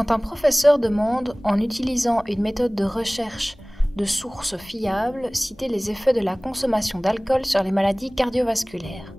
Quand un professeur demande, en utilisant une méthode de recherche de sources fiables, citer les effets de la consommation d'alcool sur les maladies cardiovasculaires.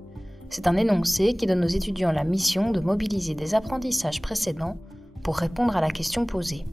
C'est un énoncé qui donne aux étudiants la mission de mobiliser des apprentissages précédents pour répondre à la question posée.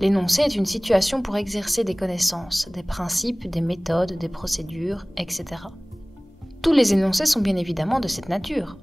L'énoncé est une situation pour exercer des connaissances, des principes, des méthodes, des procédures, etc. Tous les énoncés sont bien évidemment de cette nature.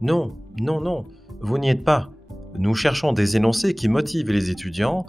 Non, non, non, vous n'y êtes pas. Nous cherchons des énoncés qui motivent les étudiants,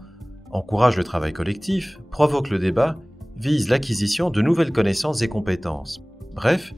encouragent le travail collectif, provoquent le débat, visent l'acquisition de nouvelles connaissances et compétences. Bref,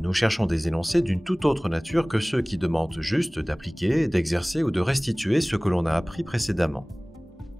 nous cherchons des énoncés d'une toute autre nature que ceux qui demandent juste d'appliquer, d'exercer ou de restituer ce que l'on a appris précédemment.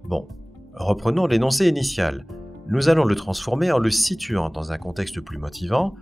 Bon, reprenons l'énoncé initial. Nous allons le transformer en le situant dans un contexte plus motivant,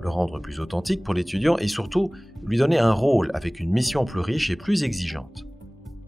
le rendre plus authentique pour l'étudiant et surtout lui donner un rôle avec une mission plus riche et plus exigeante.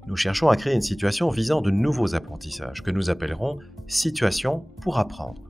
Nous cherchons à créer une situation visant de nouveaux apprentissages que nous appellerons situation pour apprendre.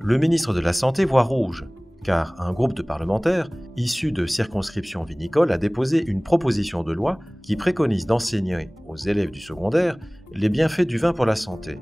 Le ministre de la Santé voit rouge car un groupe de parlementaires, issus de circonscriptions vinicoles, a déposé une proposition de loi qui préconise d'enseigner aux élèves du secondaire les bienfaits du vin pour la santé.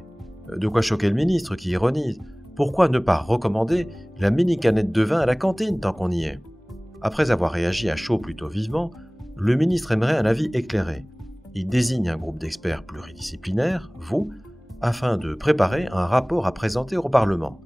De quoi choquer le ministre qui ironise Pourquoi ne pas recommander la mini canette de vin à la cantine tant qu'on y est? Après avoir réagi à chaud plutôt vivement, le ministre aimerait un avis éclairé. Il désigne un groupe d'experts pluridisciplinaires, vous, afin de préparer un rapport à présenter au Parlement.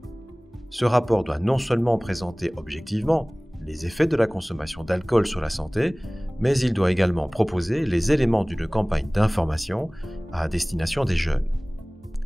Ce rapport doit non seulement présenter objectivement les effets de la consommation d'alcool sur la santé, mais il doit également proposer les éléments d'une campagne d'information à destination des jeunes.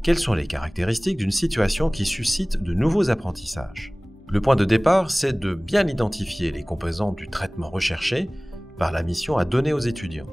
Quelles sont les caractéristiques d'une situation qui suscite de nouveaux apprentissages? Le point de départ, c'est de bien identifier les composantes du traitement recherché par la mission à donner aux étudiants.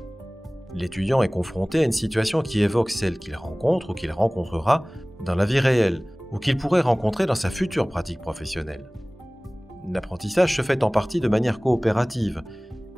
L'étudiant est confronté à une situation qui évoque celle qu'il rencontre ou qu'il rencontrera dans la vie réelle, ou qu'il pourrait rencontrer dans sa future pratique professionnelle. L'apprentissage se fait en partie de manière coopérative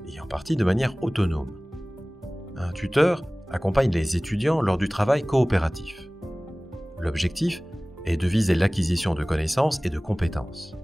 et en partie de manière autonome. Un tuteur accompagne les étudiants lors du travail coopératif. L'objectif est de viser l'acquisition de connaissances et de compétences.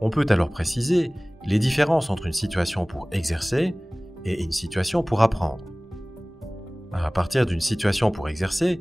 On peut alors préciser les différences entre une situation pour exercer et une situation pour apprendre. À partir d'une situation pour exercer,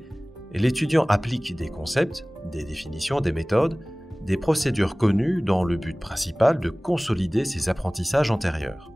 l'étudiant applique des concepts, des définitions, des méthodes, des procédures connues dans le but principal de consolider ses apprentissages antérieurs.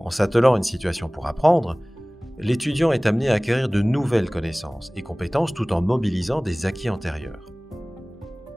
En s'attelant à une situation pour apprendre, l'étudiant est amené à acquérir de nouvelles connaissances et compétences tout en mobilisant des acquis antérieurs.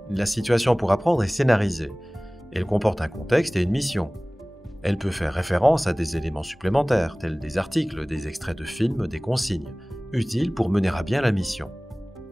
La situation pour apprendre est scénarisée. Elle comporte un contexte et une mission. Elle peut faire référence à des éléments supplémentaires, tels des articles, des extraits de films, des consignes, utiles pour mener à bien la mission.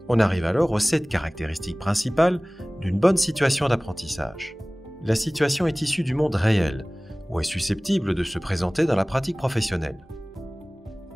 On arrive alors aux sept caractéristiques principales d'une bonne situation d'apprentissage. La situation est issue du monde réel, ou est susceptible de se présenter dans la pratique professionnelle.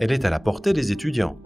Elle est à la portée des étudiants.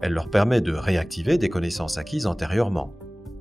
Elle leur permet de réactiver des connaissances acquises antérieurement.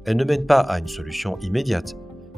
Elle ne mène pas à une solution immédiate.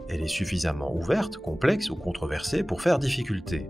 Elle est suffisamment ouverte, complexe ou controversée pour faire difficulté.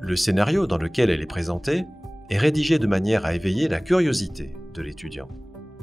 Le scénario dans lequel elle est présentée est rédigé de manière à éveiller la curiosité de l'étudiant.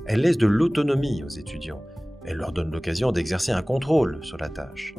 Elle laisse de l'autonomie aux étudiants. Elle leur donne l'occasion d'exercer un contrôle sur la tâche.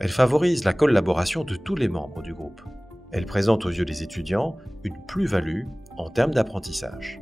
Elle favorise la collaboration de tous les membres du groupe. Elle présente aux yeux des étudiants une plus-value en termes d'apprentissage.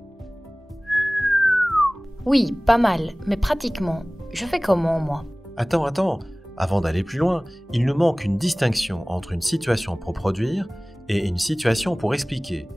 Oui, pas mal, mais pratiquement. Je fais comment, moi? Attends, attends. Avant d'aller plus loin, il nous manque une distinction entre une situation pour produire et une situation pour expliquer,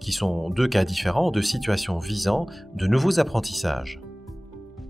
qui sont deux cas différents de situations visant de nouveaux apprentissages.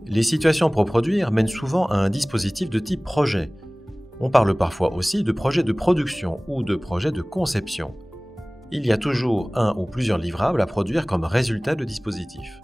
Les situations pour produire mènent souvent à un dispositif de type projet. On parle parfois aussi de projet de production ou de projet de conception. Il y a toujours un ou plusieurs livrables à produire comme résultat de dispositif.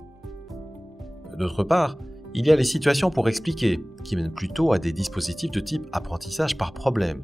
D'autre part, il y a les situations pour expliquer, qui mènent plutôt à des dispositifs de type apprentissage par problème.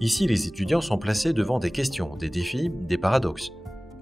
Ici, les étudiants sont placés devant des questions, des défis, des paradoxes.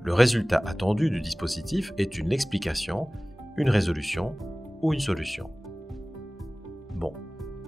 Le résultat attendu du dispositif est une explication, une résolution ou une solution. Bon,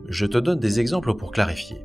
je te donne des exemples pour clarifier.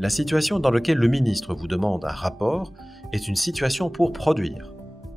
La situation dans laquelle le ministre vous demande un rapport est une situation pour produire.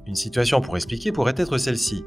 Une situation pour expliquer pourrait être celle-ci.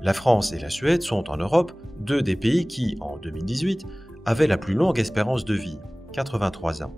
La France et la Suède sont en Europe deux des pays qui, en 2018, avaient la plus longue espérance de vie, 83 ans.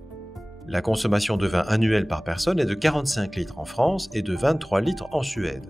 La consommation de vin annuelle par personne est de 45 litres en France et de 23 litres en Suède.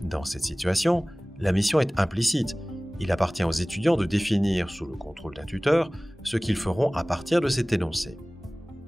Dans cette situation, la mission est implicite. Il appartient aux étudiants de définir, sous le contrôle d'un tuteur, ce qu'ils feront à partir de cet énoncé.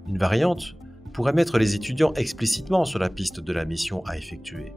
Une variante pourrait mettre les étudiants explicitement sur la piste de la mission à effectuer.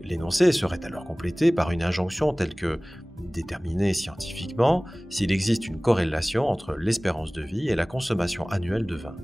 L'énoncé serait alors complété par une injonction telle que déterminer scientifiquement s'il existe une corrélation entre l'espérance de vie et la consommation annuelle de vin.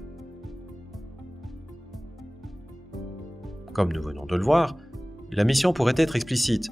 Comme nous venons de le voir, la mission pourrait être explicite.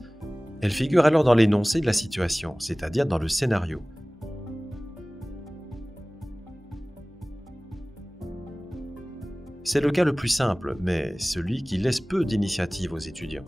Elle figure alors dans l'énoncé de la situation, c'est-à-dire dans le scénario. C'est le cas le plus simple, mais celui qui laisse peu d'initiative aux étudiants.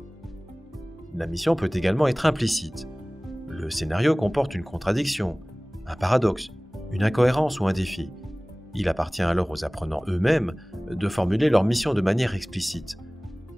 La mission peut également être implicite. Le scénario comporte une contradiction, un paradoxe, une incohérence ou un défi. Il appartient alors aux apprenants eux-mêmes de formuler leur mission de manière explicite.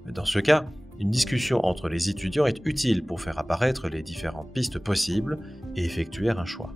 Dans ce cas, une discussion entre les étudiants est utile pour faire apparaître les différentes pistes possibles et effectuer un choix.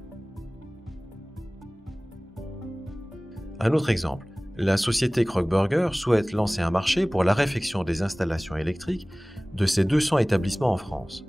Un autre exemple. La société Krogburger souhaite lancer un marché pour la réfection des installations électriques de ses 200 établissements en France.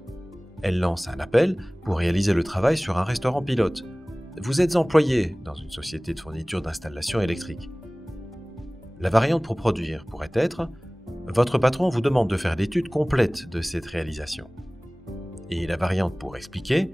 Elle lance un appel pour réaliser le travail sur un restaurant pilote. Vous êtes employé dans une société de fourniture d'installations électriques. La variante pour produire pourrait être votre patron vous demande de faire l'étude complète de cette réalisation. Et la variante pour expliquer,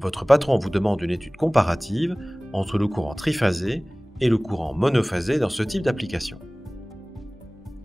votre patron vous demande une étude comparative entre le courant triphasé et le courant monophasé dans ce type d'application.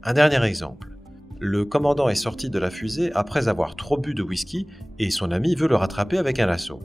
Un dernier exemple. Le commandant est sorti de la fusée après avoir trop bu de whisky et son ami veut le rattraper avec un lasso.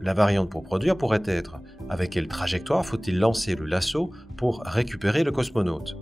La variante pour produire pourrait être avec quelle trajectoire faut-il lancer le lasso pour récupérer le cosmonaute?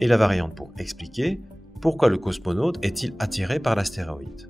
Et la variante pour expliquer pourquoi le cosmonaute est-il attiré par l'astéroïde?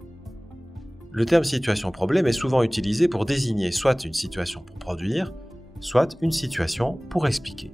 Le terme situation-problème est souvent utilisé pour désigner soit une situation pour produire, soit une situation pour expliquer.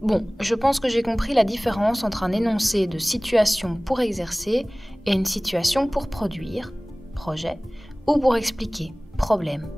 Bon, je pense que j'ai compris la différence entre un énoncé de situation pour exercer et une situation pour produire, projet, ou pour expliquer, problème.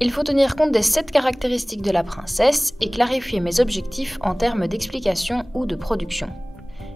Il faut tenir compte des sept caractéristiques de la princesse et clarifier mes objectifs en termes d'explication ou de production.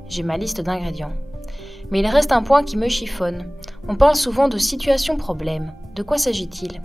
J'ai ma liste d'ingrédients. Mais il reste un point qui me chiffonne. On parle souvent de situation-problème. De quoi s'agit-il?